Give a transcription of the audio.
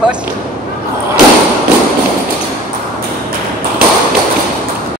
Rush.